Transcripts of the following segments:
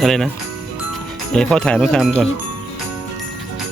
อะไรนะเดี๋ยวพ่อถ่ายน้องทำก่อน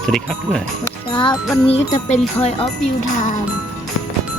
สวัสดีครับด้วยครับ วันนี้จะเป็น Point of View Time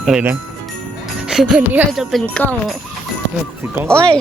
อะไรนะ วันนี้เราจะเป็นกล้อง ถือกล้องโอ้ย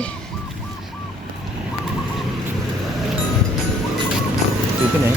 ถือไปไหน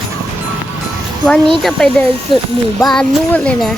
วันนี้จะไปเดินสุดหมู่บ้านนู่นเลยนะ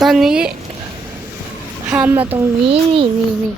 ตอนนี้พามาตรงนี้นี่นี่นี่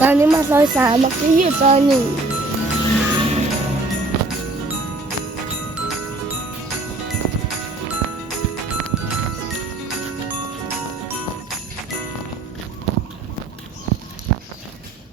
ตอนนี้มาซอยสามเมื่อกี้อยู่ซอยหนึ่ง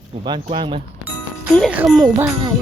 หมู่บ้านกว้างไหมนี่คือหมู่บ้าน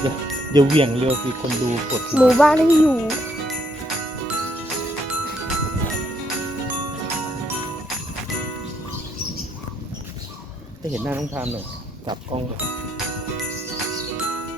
เดี๋ยวเดี๋ยวเหวี่ยงเร็วสิคนดูกด หมู่บ้านที่อยู่ เห็นหน้าน้องทำหน่อยจับกล้องไป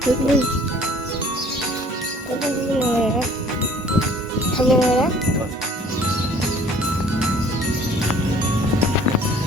นิดนึงทำยังไงนะทำยังไงนะ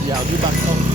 ยาวที่บางกล้อง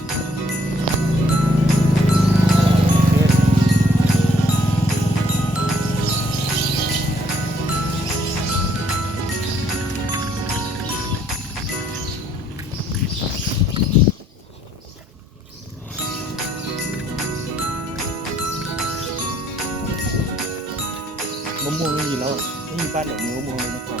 มะม่วงไม่มีแล้วอะไม่มีบ้านไหนมีมะม่วงเลยนะครับ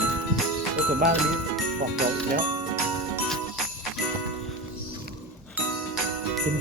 ก็ส่วนบ้านนี้ออกดอกอีกแล้วเป็น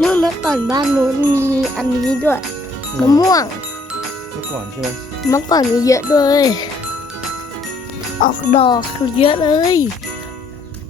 นู่นเมื่อก่อนบ้านนู้นมีอันนี้ด้วยมะม่วงเมื่อก่อนใช่ไหมเมื่อก่อนมีเยอะเลย ออกดอกเยอะเลย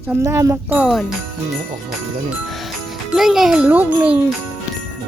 จำได้มาก่อนนี่นะออกดอกอีกแล้วเนี่ยนั่นไงเห็นลูกหนึ่งไหน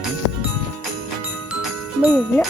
มันอยู่เนี่ย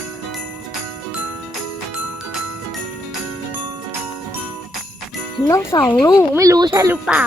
ต้องสองลูกไม่รู้ใช่หรือเปล่า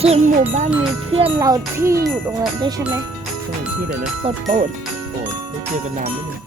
ส่วนหมู่บ้านมีเพื่อนเราที่อยู่ตรงนั้นด้วยใช่ไหมใช่ชื่ออะไรนะโปรดโปรดโปรดไม่เจอกันนานแล้วเนี่ย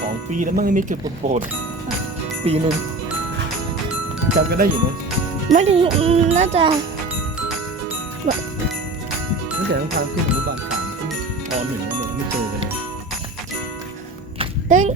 สองปีแล้วมั้งอันนี่เกิดโปรดโปรด ปีนึงจำกันได้อยู่ไหมไม่ถึงน่าจะตั้งแต่ต้องทางขึ้นอนุบาลสามขึ้นปหนึ่งแล้วเนี่ยไม่เจอกันเลยตั้ง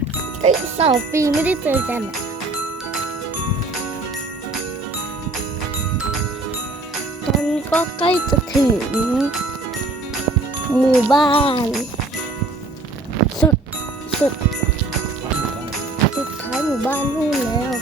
ตั้งสองปีไม่ได้เจอกันอะตอนนี้ก็ใกล้จะถึงหมู่บ้าน สุดสุดบ้านหมู่บ้าน สุดท้ายหมู่บ้านนู่นแล้ว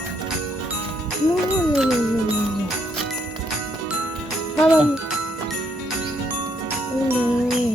นู่นนู่นนู่นถ้ามันนี่เลย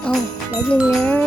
เอาแล้วยังไง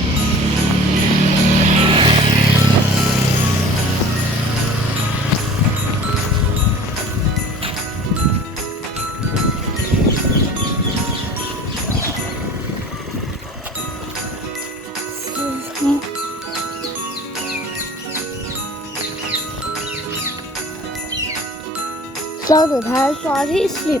ซอยสุดท้ายซอยที่สิบ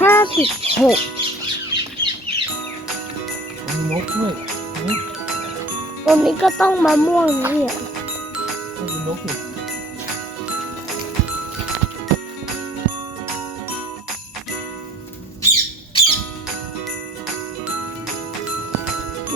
ห้าสิบหกมีนกด้วยนะตรงนี้ก็ต้องมะม่วงนะเนี่ย ต้องมีนกอยู่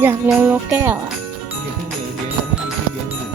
อยากเลี้ยงนกแก้วอะมีเพิ่งเลี้ยงเลี้ยงแล้วไม่มีที่เลี้ยงอยู่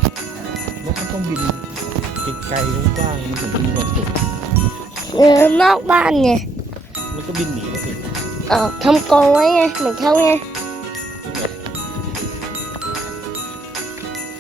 นกมันต้องบินไกลๆกว้างๆมันถึงจะมีความสุข เออนอกบ้านไงมันก็บินหนีมาสิเออทำกรงไว้ไงเหมือนเขาไง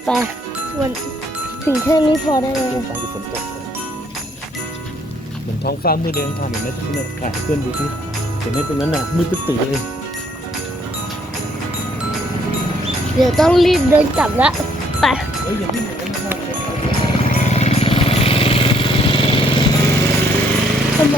ไปวันถึงแค่นี้พอได้เลยเดินฟังดูฝนตกเลยเหมือนท้องฟ้ามืดเลยต้องทำเห็นไหมทุกคนถ่ายเพื่อนดูสิเห็นไหมตรงนั้นน่ะมืดตึ๊ดตื่เลยเดี๋ยวต้องรีบเดินกลับละไป ไม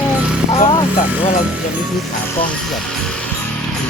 อ๋กล้อองมันสั่นเพราะว่าเรายังไม่ซื้อขากล้องที่แบบ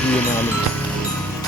ดีๆมาหนึ่ง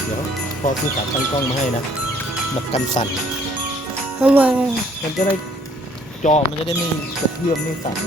เดี๋ยวพอซื้อขาตั้งกล้องมาให้นะมันกันสั่น ทำไมอะมันจะได้จอมันจะได้ไม่กระเพื่อมไม่สั่น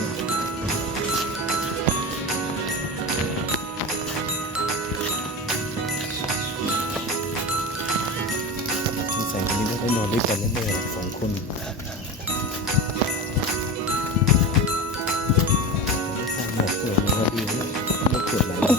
น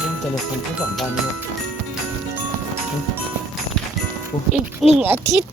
นี่แต่ละคนทั้งสองบ้านนี่เนาะอีกหนึ่งอาทิตย์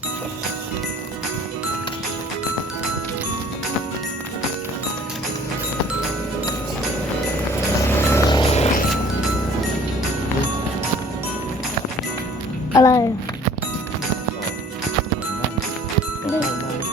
อะไร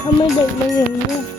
ทำไมเด็กมันอย่างนี้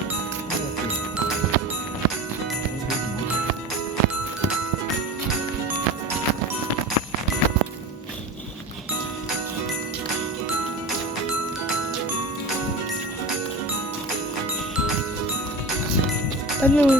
อันหนึ่ง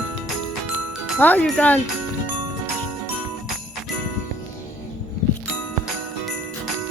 ฮะอยู่กัน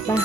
มา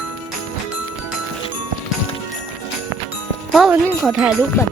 พ่อวันนี้ขอถ่ายรูปก่อน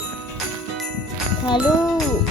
ถ่ายรูป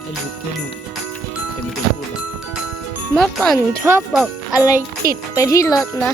ให้ลูกให้ลูกเป็นคนพูดเลยเมื่อก่อนชอบบอกอะไรติดไปที่รถนะ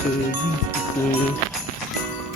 คือยิ่งคือ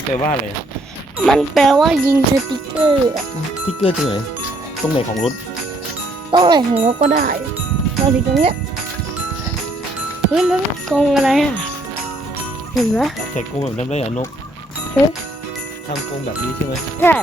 แปลว่าอะไรอะมันแปลว่ายิงสติกเกอร์อะสติ๊กเกอร์ตรงไหนตรงไหนของรถต้องอะไรของเราก็ได้มาถึงตรงเนี้ยเฮ้ยมันกรงอะไรอะเห็นไหมใส่กรงแบบนั้นได้เหรอนกเฮ้ยทำกรงแบบนี้ใช่ไหมใช่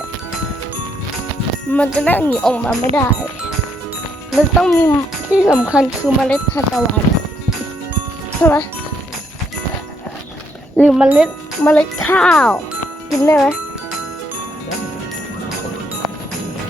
มันจะนั่งหนีออกมาไม่ได้มันต้องมีที่สำคัญคือเมล็ดทานตะวันใช่ไหม หรือเมล็ดเมล็ดข้าว กินได้ไหม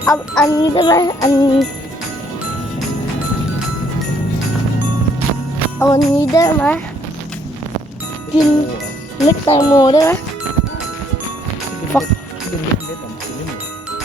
เอาอันนี้ได้ไหมอันนี้เอาอันนี้ได้ไหมกินเล็กแตงโมได้ไหมฟักเป็นเล็กๆแบบนี้ไม่เหมือน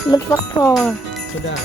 เม็ดฟักทองอะก็ได้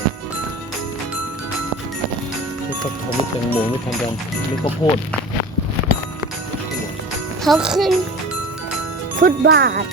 ไม่ฟักทองไม่แตงโมไม่ทานยำไม่ข้าวโพดเขาขึ้น ฟุตบาท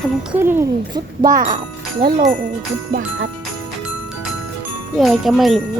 ทำขึ้นฟุตบาท แล้วลงฟุตบาทยังไงจะไม่รู้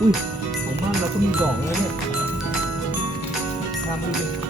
อุ้ยของบ้านเราก็มีดอกแล้วเนี่ยทำดูดิ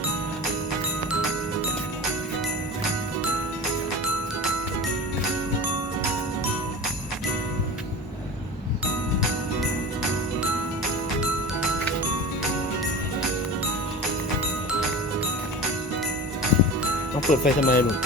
เปิดไฟทำไมลูก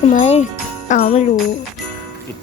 ทำไมอ้าวไม่รู้ ปิด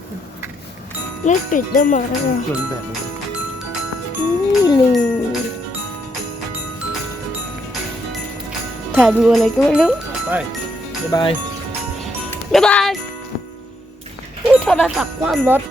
ไม่ปิดได้ไหมอะจนแบบนี้ไม่รู้ถ่ายดูอะไรก็ไม่รู้ไปบ๊ายบายบ๊ายบายนี่โทรศัพท์ความรถ